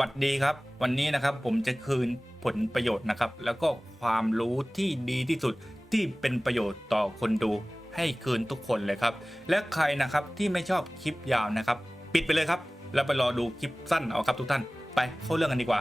วัสดีครับ วันนี้นะครับผมจะคืนผลประโยชน์นะครับ แล้วก็ความรู้ที่ดีที่สุดที่เป็นประโยชน์ต่อคนดู ให้คืนทุกคนเลยครับ และใครนะครับที่ไม่ชอบคลิปยาวนะครับ ปิดไปเลยครับ แล้วไปรอดูคลิปสั้นเอาครับทุกท่านไปเข้าเรื่องกันดีกว่า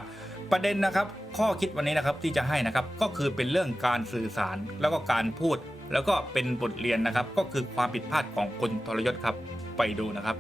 ประเด็นนะครับ ข้อคิดวันนี้นะครับที่จะให้นะครับก็คือเป็นเรื่องการสื่อสารแล้วก็การพูด แล้วก็เป็นบทเรียนนะครับ ก็คือความผิดพลาดของคนทรยศครับ ไปดูนะครับ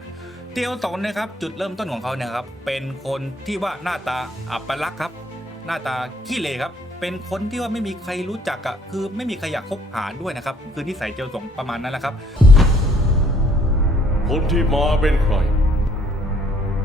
เตียวสนนะครับจุดเริ่มต้นของเขาเนี่ยครับเป็นคนที่ว่าหน้าตาอัปลักษณ์ครับ หน้าตาขี้เหร่ครับเป็นคนที่ว่าไม่มีใครรู้จักอะคือไม่มีใครอยากคบหาด้วยนะครับ คือนิสัยเจียวสงประมาณนั้นแหละครับ คนที่มาเป็นใคร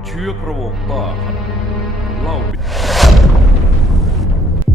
เชื้อกระวงต้าหันเล่าปิด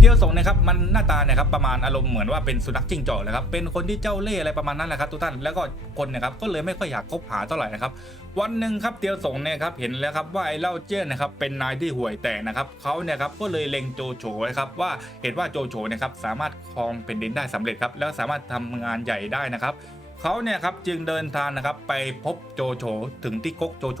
เตียวสงนะครับมันหน้าตาเนี่ยครับประมาณอารมณ์เหมือนว่าเป็นสุนัขจิ้งจอกเลยครับเป็นคนที่เจ้าเล่ห์อะไรประมาณนั้นแหละครับทุกท่านแล้วก็คนเนะครับก็เลยไม่ค่อยอยากคบหาเท่าไหร่นะครับวันหนึ่งครับเตียวสงเนี่ยครับเห็นแล้วครับว่าไอ้เล่าเจี้ยนนะครับเป็นนายที่ห่วยแตกนะครับเขาเนี่ยครับก็เลยเล็งโจโฉไว้ครับว่าเห็นว่าโจโฉเนะครับสามารถครองแผ่นดินได้สำเร็จครับแล้วสามารถทำงานใหญ่ได้นะครับ เขาเนี่ยครับจึงเดินทางนะครับไปพบโจโฉถึงที่ก๊กโจโฉ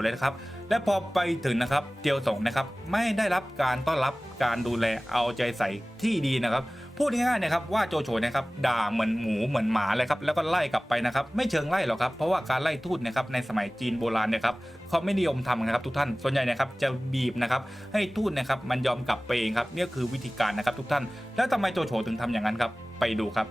เลยนะครับ และพอไปถึงนะครับเตียวสงนะครับไม่ได้รับการต้อนรับการดูแลเอาใจใส่ที่ดีนะครับพูดง่ายๆนะครับว่าโจโฉนะครับด่าเหมือนหมูเหมือนหมาเลยครับแล้วก็ไล่กลับไปนะครับไม่เชิงไล่หรอกครับเพราะว่าการไล่ทูตนะครับในสมัยจีนโบราณเนี่ยครับเขาไม่นิยมทำนะครับทุกท่านส่วนใหญ่นะครับจะบีบนะครับให้ทูตนะครับมันยอมกลับไปเองครับนี่คือวิธีการนะครับทุกท่าน แล้วทำไมโจโฉถึงทำอย่างนั้นครับไปดูครับ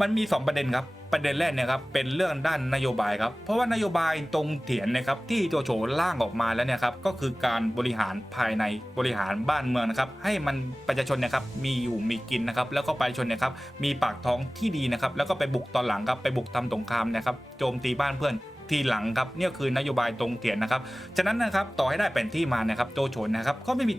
มันมี 2 ประเด็นครับ ประเด็นแรกเนี่ยครับเป็นเรื่องด้านนโยบายครับเพราะว่านโยบายตรงเถียนนะครับที่โจโฉล่างออกมาแล้วเนี่ยครับก็คือการบริหารภายในบริหารบ้านเมืองนะครับให้มันประชาชนเนะครับมีอยู่มีกินนะครับแล้วก็ประชาชนเนะครับมีปากท้องที่ดีนะครับแล้วก็ไปบุกตอนหลังครับไปบุกทำสงครามนะครับโจมตีบ้านเพื่อน ทีหลังครับเนี่ยคือนโยบายตรงเถียนนะครับฉะนั้นนะครับต่อให้ได้แผนที่มานะครับโจโฉนะครับก็ไม่มี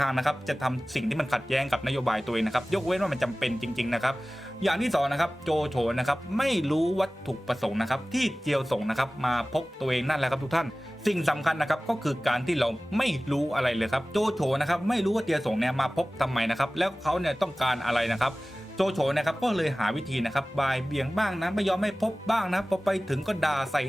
ทางนะครับจะทำสิ่งที่มันขัดแย้งกับนโยบายตัวเองนะครับยกเว้นว่ามันจำเป็นจริง ๆนะครับ อย่างที่สองนะครับโจโฉนะครับไม่รู้วัตถุประสงค์นะครับที่เจียวส่งนะครับมาพบตัวเองนั่นแหละครับทุกท่านสิ่งสำคัญนะครับก็คือการที่เราไม่รู้อะไรเลยครับโจโฉนะครับไม่รู้ว่าเตียส่งเนี่ยมาพบทำไมนะครับแล้วเขาเนี่ยต้องการอะไรนะครับ โจโฉนะครับก็เลยหาวิธีนะครับบายเบี่ยงบ้างนะไม่ยอมให้พบบ้างนะพอไปถึงก็ด่าใส่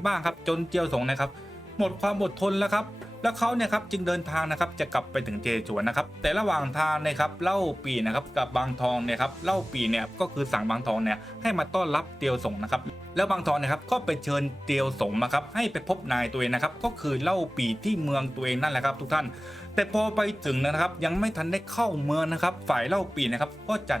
บ้างครับ จนเจียวสงนะครับ หมดความอดทนแล้วครับแล้วเขาเนี่ยครับจึงเดินทางนะครับจะกลับไปถึงเจจวนนะครับ แต่ระหว่างทางนะครับเล่าปีนะครับกับบางทองเนี่ยครับเล่าปีเนี่ยก็คือสั่งบางทองเนี่ยให้มาต้อนรับเตียวสงนะครับ แล้วบางทองนะครับก็ไปเชิญเตียวสงมาครับให้ไปพบนายตัวเองนะครับ ก็คือเล่าปีที่เมืองตัวเองนั่นแหละครับทุกท่าน แต่พอไปถึงนะครับยังไม่ทันได้เข้าเมืองนะครับ ฝ่ายเล่าปีนะครับก็จัด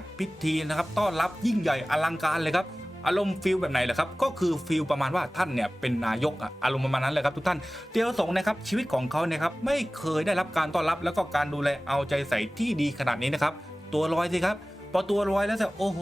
พิธีนะครับต้อนรับยิ่งใหญ่อลังการเลยครับ อารมณ์ฟิลแบบไหนเหรอครับก็คือฟิลประมาณว่าท่านเนี่ยเป็นนายกอะอารมณ์ประมาณนั้นเลยครับทุกท่านเตียวสงนะครับชีวิตของเขาเนี่ยครับไม่เคยได้รับการต้อนรับ แล้วก็การดูแลเอาใจใส่ที่ดีขนาดนี้นะครับตัวลอยสิครับพอตัวลอยแล้วจะโอ้โห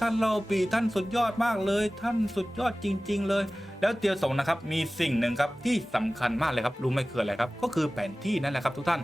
ท่านเราปีท่านสุดยอดมากเลย ท่านสุดยอดจริง ๆ เลย แล้วเตียวสงนะครับมีสิ่งหนึ่งครับที่สำคัญมากเลยครับรู้ไหมคืออะไรครับก็คือแผนที่นั่นแหละครับทุกท่าน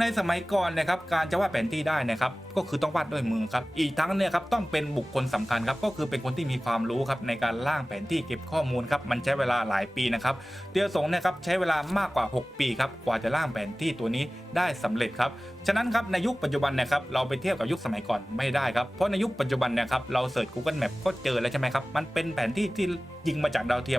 ในสมัยก่อนนะครับการจะวาดแผนที่ได้นะครับก็คือต้องวาดด้วยมือครับอีกทั้งเนี่ยครับต้องเป็นบุคคลสำคัญครับก็คือเป็นคนที่มีความรู้ครับในการร่างแผนที่เก็บข้อมูลครับมันใช้เวลาหลายปีนะครับเตียวสงเนี่ยครับใช้เวลามากกว่า 6 ปีครับกว่าจะร่างแผนที่ตัวนี้ได้สำเร็จครับ ฉะนั้นครับในยุคปัจจุบันนะครับเราไปเทียบกับยุคสมัยก่อนไม่ได้ครับเพราะในยุคปัจจุบันนะครับเราเสิร์ช Google Map ก็เจอแล้วใช่ไหมครับมันเป็นแผนที่ที่ยิงมาจากดาวเทีย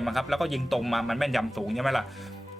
มครับแล้วก็ยิงตรงมามันแม่นยำสูงใช่ไหมล่ะ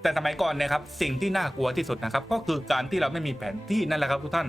แต่สมัยก่อนนะครับสิ่งที่น่ากลัวที่สุดนะครับก็คือการที่เราไม่มีแผนที่นั่นแหละครับทุกท่าน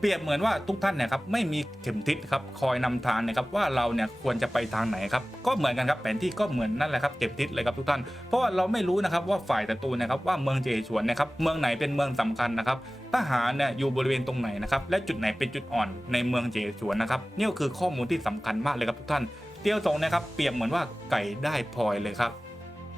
เปรียบเหมือนว่าทุกท่านเนี่ยครับไม่มีเข็มทิศครับคอยนำทางนะครับว่าเราเนี่ยควรจะไปทางไหนครับก็เหมือนกันครับแผนที่ก็เหมือนนั่นแหละครับเข็มทิศเลยครับทุกท่าน เพราะว่าเราไม่รู้นะครับว่าฝ่ายศัตรูนะครับว่าเมืองเจฉวนนะครับเมืองไหนเป็นเมืองสำคัญนะครับทหารเนี่ยอยู่บริเวณตรงไหนนะครับและจุดไหนเป็นจุดอ่อนในเมืองเจฉวนนะครับนี่ก็คือข้อมูลที่สำคัญมากเลยครับทุกท่านเตียวสงนะครับเปรียบเหมือนว่าไก่ได้พลอยเลยครับ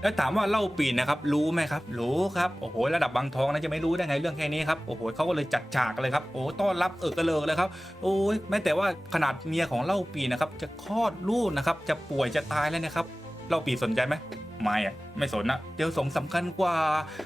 แล้วถามว่าเล่าปีนนะครับรู้ไหมครับรู้ครับโอ้โหระดับบางทองนะจะไม่รู้ได้ไงเรื่องแค่นี้ครับโอ้โหเขาก็เลยจัดฉากเลยครับโอ้ต้อนรับเออกระเลิกเลยครับโอ้ยแม้แต่ว่าขนาดเมียของเล่าปีนะครับจะคลอดลูกนะครับจะป่วยจะตายแล้วนะครับเล่าปีสนใจไหมไม่อะไม่สนนะเตียวสงสำคัญกว่า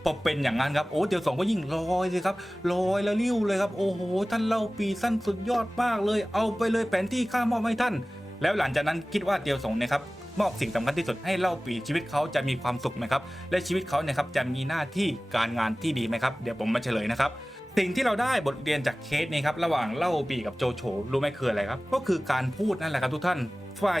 พอเป็นอย่างนั้นครับโอ้เตียวสงก็ยิ่งลอยสิครับลอยแล้วริ้วเลยครับโอ้โหท่านเล่าปีสั้นสุดยอดมากเลย เอาไปเลยแผนที่ข้ามอบให้ท่าน แล้วหลังจากนั้นคิดว่าเตียวสงเนะครับ มอบสิ่งสำคัญที่สุดให้เล่าปีชีวิตเขาจะมีความสุขไหมครับ และชีวิตเขาเนี่ยครับจะมีหน้าที่การงานที่ดีไหมครับเดี๋ยวผมมาเฉลยนะครับสิ่งที่เราได้บทเรียนจากเคสนี้ครับระหว่างเล่าปีกับโจโฉรู้ไหมคืออะไรครับ ก็คือการพูดนั่นแหละครับทุกท่านฝ่าย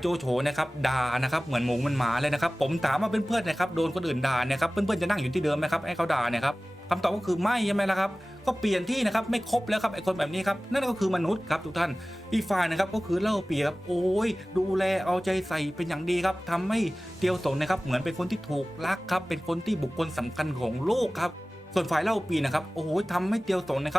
โจโฉนะครับด่านะครับเหมือนหมูมันหมาเลยนะครับผมถามว่าเพื่อนๆนะครับโดนคนอื่นด่าเนี่ยครับเพื่อนๆจะนั่งอยู่ที่เดิมไหมครับให้เขาด่าเนี่ยครับคำตอบก็คือไม่ใช่ไหมล่ะครับ ก็เปลี่ยนที่นะครับไม่ครบแล้วครับไอคนแบบนี้ครับนั่นก็คือมนุษย์ครับทุกท่านอีกฝ่ายนะครับก็คือเล่าเปียบโอ้ยดูแลเอาใจใส่เป็นอย่างดีครับทำให้เตียวสงนะครับเหมือนเป็นคนที่ถูกรักครับเป็นคนที่บุคคลสำคัญของโลกครับ ส่วนฝ่ายเล่าปีนะครับโอ้โหทำให้เตียวสงนะค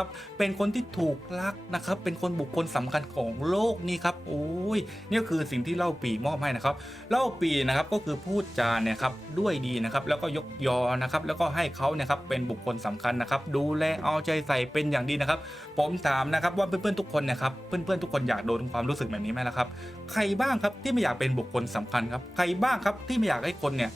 รับ เป็นคนที่ถูกรักนะครับ เป็นคนบุคคลสำคัญของโลกนี้ครับโอ้ยนี่คือสิ่งที่เล่าปีมอบให้นะครับ เล่าปีนะครับก็คือพูดจาเนี่ยครับด้วยดีนะครับ แล้วก็ยกยอนะครับ แล้วก็ให้เขาเนี่ยครับเป็นบุคคลสำคัญนะครับ ดูแลเอาใจใส่เป็นอย่างดีนะครับ ผมถามนะครับว่าเพื่อนๆทุกคนเนะครับเพื่อนๆทุกคนอยากโดนความรู้สึกแบบนี้ไหมล่ะครับ ใครบ้างครับที่ไม่อยากเป็นบุคคลสำคัญครับใครบ้างครับที่ไม่อยากให้คนเนี่ย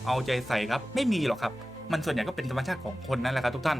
เอาใจใส่ครับไม่มีหรอกครับ มันส่วนใหญ่ก็เป็นธรรมชาติของคนนั่นแหละครับทุกท่าน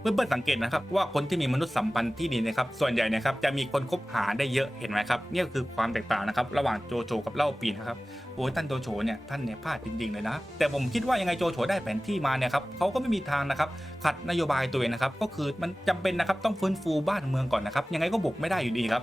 เพื่อนๆสังเกตนะครับว่าคนที่มีมนุษยสัมพันธ์ที่ดีนะครับส่วนใหญ่นะครับจะมีคนคบหาได้เยอะเห็นไหมครับนี่คือความแตกต่างนะครับระหว่างโจโฉกับเล่าปีนะครับโอ้ยท่านโจโฉเนี่ยท่านเนี่ยพลาดจริงๆเลยนะแต่ผมคิดว่ายังไงโจโฉได้แผนที่มาเนี่ยครับเขาก็ไม่มีทางนะครับขัดนโยบายตัวเองนะครับก็คือมันจำเป็นนะครับต้องฟื้นฟูบ้านเมืองก่อนนะครับยังไงก็บุกไม่ได้อยู่ดีครับ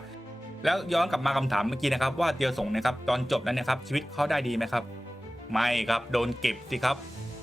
แล้วย้อนกลับมาคำถามเมื่อกี้นะครับว่าเตียวสงนะครับตอนจบแล้วเนี่ยครับชีวิตเขาได้ดีไหมครับไม่ครับโดนเก็บสิครับ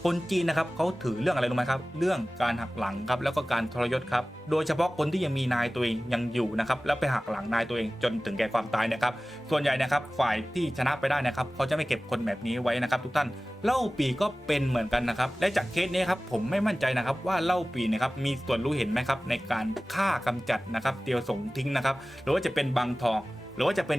คนจีนนะครับเขาถือเรื่องอะไรรู้ไหมครับ เรื่องการหักหลังครับแล้วก็การทรยศครับโดยเฉพาะคนที่ยังมีนายตัวเองยังอยู่นะครับแล้วไปหักหลังนายตัวเองจนถึงแก่ความตายเนะครับ ส่วนใหญ่นะครับฝ่ายที่ชนะไปได้นะครับเขาจะไม่เก็บคนแบบนี้ไว้นะครับ ทุกท่านเล่าปีก็เป็นเหมือนกันนะครับและจากเคสนี้ครับผมไม่มั่นใจนะครับว่าเล่าปีนะครับมีส่วนรู้เห็นไหมครับในการฆ่ากำจัดนะครับเตียวสงทิ้งนะครับหรือว่าจะเป็นบางทอง หรือว่าจะเป็น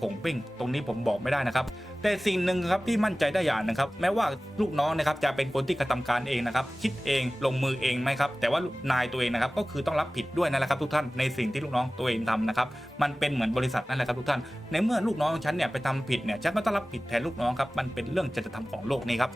ขงเป้ง ตรงนี้ผมบอกไม่ได้นะครับ แต่สิ่งหนึ่งครับที่มั่นใจได้อย่างนะครับ แม้ว่าลูกน้องนะครับจะเป็นคนที่กระทำการเองนะครับคิดเองลงมือเองไหมครับแต่ว่านายตัวเองนะครับก็คือต้องรับผิดด้วยนั่นแหละครับทุกท่านในสิ่งที่ลูกน้องตัวเองทำนะครับมันเป็นเหมือนบริษัทนั่นแหละครับทุกท่านในเมื่อลูกน้องฉันเนี่ยไปทำผิดเนี่ยฉันก็ต้องรับผิดแทนลูกน้องครับมันเป็นเรื่องจริยธรรมของโลกนี้ครับ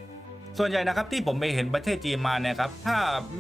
ส่วนใหญ่นะครับที่ผมไปเห็นประเทศจีนมาเนี่ยครับถ้า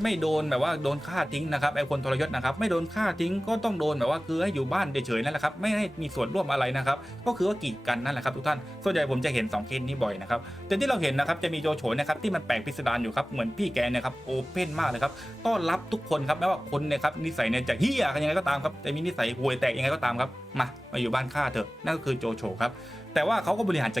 ไม่โดนแบบว่าโดนฆ่าทิ้งนะครับไอ้คนทรยศนะครับไม่โดนฆ่าทิ้งก็ต้องโดนแบบว่าคือให้อยู่บ้านเฉยๆนั่นแหละครับไม่ให้มีส่วนร่วมอะไรนะครับก็คือว่ากีดกันนั่นแหละครับทุกท่านส่วนใหญ่ผมจะเห็น2เคสนี้บ่อยนะครับแต่ที่เราเห็นนะครับจะมีโจโฉนะครับที่มันแปลกพิสดารอยู่ครับเหมือนพี่แกเนี่ยครับโอเพ่นมากเลยครับต้อนรับทุกคนครับแม้ว่าคนเนี่ยครับนิสัยเนี่ยจะเฮียกันยังไงก็ตามครับแต่มีนิสัยห่วยแตกยังไงก็ตามครับมามาอยู่บ้านข้าเถอะนั่นก็คือโจโฉครับ แต่ว่าเขาก็บริหารจั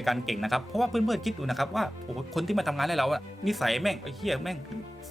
ดการเก่งนะครับ เพราะว่าเพื่อนๆคิดดูนะครับว่าโอ้คนที่มาทำงานให้เราอะนิสัยแม่งไอ้เหี้ยแม่ง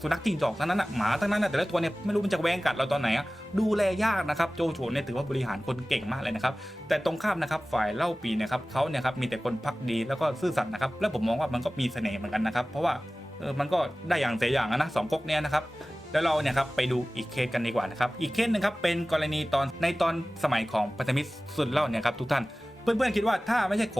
สุนัขจิ้งจอกทั้งนั้นอะหมาทั้งนั้นอะแต่ละตัวเนี่ยไม่รู้มันจะแวงกัดเราตอนไหนอะดูแลยากนะครับโจโฉเนี่ยถือว่าบริหารคนเก่งมากเลยนะครับแต่ตรงข้ามนะครับฝ่ายเล่าปีนี่ยครับเขาเนี่ยครับมีแต่คนพักดีแล้วก็ซื่อสัตย์นะครับแล้วผมมองว่ามันก็มีเสน่ห์เหมือนกันนะครับ เพราะว่าเออมันก็ได้อย่างเสียอย่างนะสองก๊กเนี่ยนะครับแล้วเราเนี่ยครับไปดูอีกเคสกันดีกว่านะครับอีกเคสหนึงครับเป็นกรณีตอนในตอนสมัยของพันธมิตรสุดเล่าเนี่ยครับทุกท่าน เพื่อนๆคิดว่าถ้าไม่ใช่ข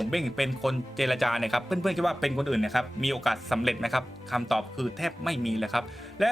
งเบ้งเป็นคนเจรจาเนี่ยครับเพื่อนๆคิดว่าเป็นคนอื่นนะครับมีโอกาสสำเร็จไหมครับคำตอบคือแทบไม่มีเลยครับและ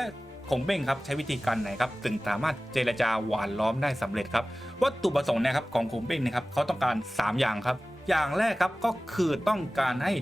ขงเบ้งครับใช้วิธีการไหนครับถึงสามารถเจรจาหวานล้อมได้สำเร็จครับวัตถุประสงค์นะครับของขงเบ้งนะครับเขาต้องการ 3 อย่างครับอย่างแรกครับก็คือต้องการให้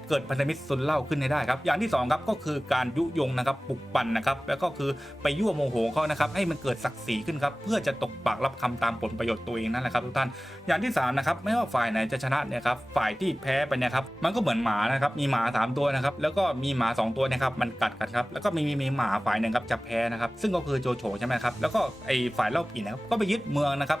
เกิดพันธมิตรซุนเล่าขึ้นให้ได้ครับ อย่างที่สองครับก็คือการยุยงนะครับปลุกปั่นนะครับแล้วก็คือไปยั่วโมโหเขานะครับให้มันเกิดศักดิ์ศรีขึ้นครับเพื่อจะตกปากรับคำตามผลประโยชน์ตัวเองนั่นแหละครับทุกท่านอย่างที่3นะครับไม่ว่าฝ่ายไหนจะชนะเนี่ยครับฝ่ายที่แพ้ไปเนี่ยครับมันก็เหมือนหมานะครับมีหมา 3 ตัวนะครับแล้วก็มีหมา 2 ตัวนะครับมันกัดกันครับแล้วก็มีมีมีหมาฝ่ายหนึ่งครับจะแพ้นะครับซึ่งก็คือโจโฉใช่ไหมครับแล้วก็ไอฝ่ายเล่าปีนะครับก็ไปยึดเมืองนะครับ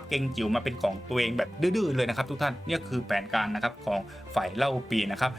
เกงจิ๋วมาเป็นของตัวเองแบบดื้อๆเลยนะครับทุกท่านนี่คือแผนการนะครับของฝ่ายเล่าปีนะครับ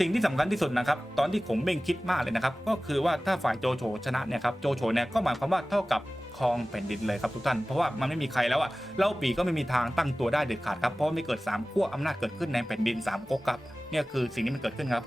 สิ่งที่สำคัญที่สุดนะครับ ตอนที่ผมเบ่งคิดมากเลยนะครับ ก็คือว่าถ้าฝ่ายโจโฉชนะเนี่ยครับโจโฉเนี่ยก็หมายความว่าเท่ากับครองแผ่นดินเลยครับทุกท่าน เพราะว่ามันไม่มีใครแล้วอะเล่าปีก็ไม่มีทางตั้งตัวได้เด็ดขาดครับ เพราะไม่เกิด3ขั้วอำนาจเกิดขึ้นในแผ่นดิน3ก๊กครับ เนี่ยคือสิ่งที่มันเกิดขึ้นครับ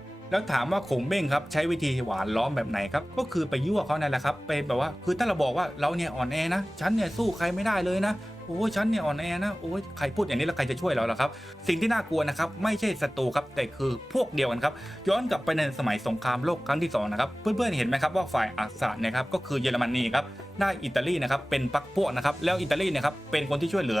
แล้วถามว่าขงเบ้งครับใช้วิธีหวานล้อมแบบไหนครับ ก็คือไปยั่วเขานั่นแหละครับไปแบบว่า คือถ้าเราบอกว่าเราเนี่ยอ่อนแอนะฉันเนี่ยสู้ใครไม่ได้เลยนะโอ้ยฉันเนี่ยอ่อนแอนะโอ้ยใครพูดอย่างนี้แล้วใครจะช่วยเราล่ะครับ สิ่งที่น่ากลัวนะครับไม่ใช่ศัตรูครับแต่คือพวกเดียวกันครับย้อนกลับไปในสมัยสงครามโลกครั้งที่สองนะครับเพื่อนๆเห็นไหมครับว่าฝ่ายอักษรเนี่ยครับก็คือเยอรมนีครับได้อิตาลีนะครับเป็นพรรคพวกนะครับแล้วอิตาลีนะครับเป็นคนที่ช่วยเหลือ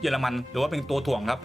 เยอรมันหรือว่าเป็นตัวถ่วงครับ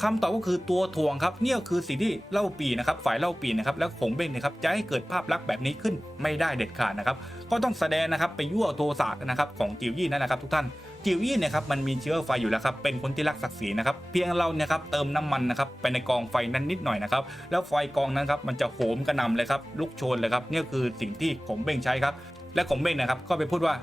คำตอบก็คือตัวถ่วงครับเนี่ยคือสิ่งที่เล่าปีนะครับฝ่ายเล่าปีนะครับแล้วขงเบ้งนะครับจะให้เกิดภาพลักษณ์แบบนี้ขึ้นไม่ได้เด็ดขาดนะครับก็ต้องแสดงนะครับไปยั่วโทสะนะครับของจิวยี่นั่นนะครับทุกท่านจิวยี่เนี่ยครับมันมีเชื้อไฟอยู่แล้วครับเป็นคนที่รักศักดิ์ศรีนะครับเพียงเราเนี่ยครับเติมน้ำมันนะครับไปในกองไฟนั้นนิดหน่อยนะครับแล้วไฟกองนั้นครับมันจะโหมกระนำเลยครับลุกโชนเลยครับเนี่ยคือสิ่งที่ขงเบ้งใช้ครับ และขงเบ้งนะครับก็ไปพูดว่า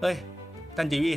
เฮ้ยท่านจีวี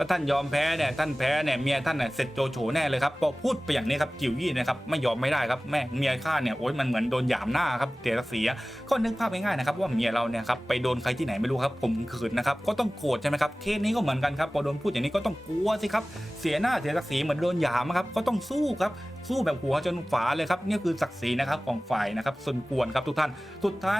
ถ้าท่านยอมแพ้เนี่ยท่านแพ้เนี่ยเมียท่านเนี่ยเสร็จโจโฉแน่เลยครับพอพูดไปอย่างนี้ครับจิ๋วยี่นะครับไม่ยอมไม่ได้ครับแม่เมียข้าเนี่ยโอ้ยมันเหมือนโดนหยามหน้าครับเสียศักดิ์ศรีอะก็นึกภาพง่ายๆนะครับว่าเมียเราเนี่ยครับไปโดนใครที่ไหนไม่รู้ครับผมขืนนะครับก็ต้องโกรธใช่ไหมครับเคสนี้ก็เหมือนกันครับพอโดนพูดอย่างนี้ก็ต้องกลัวสิครับเสียหน้าเสียศักดิ์ศรีเหมือนโดนหยามอะครับก็ต้องสู้ครับ สู้แบบหัวจนฝาเลยครับนี่คือศักดิ์ศรีนะครับของฝ่ายนะครับส่วนกวนครับทุกท่านสุดท้าย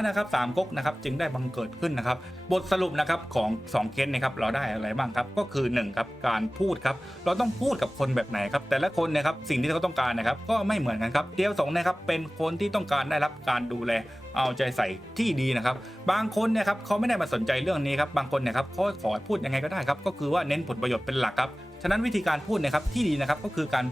นะครับสามก๊กนะครับจึงได้บังเกิดขึ้นนะครับ บทสรุปนะครับของ2เคสนะครับเราได้อะไรบ้างครับก็คือ1ครับการพูดครับเราต้องพูดกับคนแบบไหนครับแต่ละคนนะครับสิ่งที่เขาต้องการนะครับก็ไม่เหมือนกันครับเดียวสองนะครับเป็นคนที่ต้องการได้รับการดูแลเอาใจใส่ที่ดีนะครับ บางคนเนี่ยครับเขาไม่ได้มาสนใจเรื่องนี้ครับ บางคนเนี่ยครับเขาขอพูดยังไงก็ได้ครับ ก็คือว่าเน้นผลประโยชน์เป็นหลักครับ ฉะนั้นวิธีการพูดนะครับที่ดีนะครับก็คือการ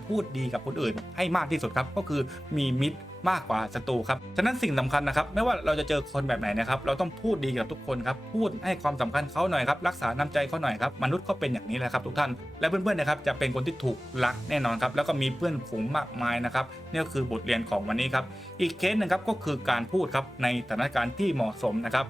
พูดดีกับคนอื่นให้มากที่สุดครับ ก็คือมีมิตรมากกว่าศัตรูครับฉะนั้นสิ่งสำคัญนะครับไม่ว่าเราจะเจอคนแบบไหนนะครับเราต้องพูดดีกับทุกคนครับพูดให้ความสำคัญเขาหน่อยครับรักษาน้ำใจเขาหน่อยครับมนุษย์ก็เป็นอย่างนี้แหละครับทุกท่านและเพื่อนๆนะครับจะเป็นคนที่ถูกรักแน่นอนครับแล้วก็มีเพื่อนฝูงมากมายนะครับนี่ก็คือบทเรียนของวันนี้ครับอีกเคสหนึงครับก็คือการพูดครับในสถานการณ์ที่เหมาะสมนะครับ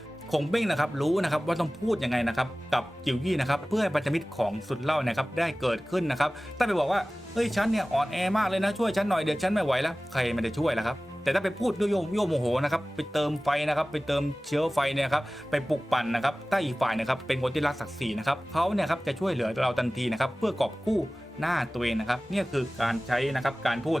คงเบ้งนะครับรู้นะครับว่าต้องพูดยังไงนะครับกับจิวยี่นะครับเพื่อให้พันธมิตรของสุดเล่านะครับได้เกิดขึ้นนะครับถ้าไปบอกว่าเฮ้ยฉันเนี่ยอ่อนแอมากเลยนะช่วยฉันหน่อยเดี๋ยวฉันไม่ไหวแล้วใครไม่ได้ช่วยแล้วครับแต่ถ้าไปพูดด้วยโยมโยมโมโหนะครับไปเติมไฟนะครับไปเติมเชื้อไฟเนี่ยครับไปปลุกปั่นนะครับถ้าอีกฝ่ายนะครับเป็นคนที่รักศักดิ์ศรีนะครับเขาเนี่ยครับจะช่วยเหลือเราทันทีนะครับเพื่อกอบกู้หน้าตัวเองนะครับนี่คือการใช้นะครับการพูด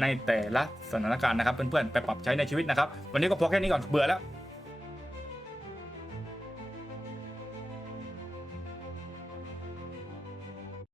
ในแต่ละสถานการณ์นะครับเพื่อนๆไปปรับใช้ในชีวิตนะครับ วันนี้ก็พอแค่นี้ก่อนเบื่อแล้ว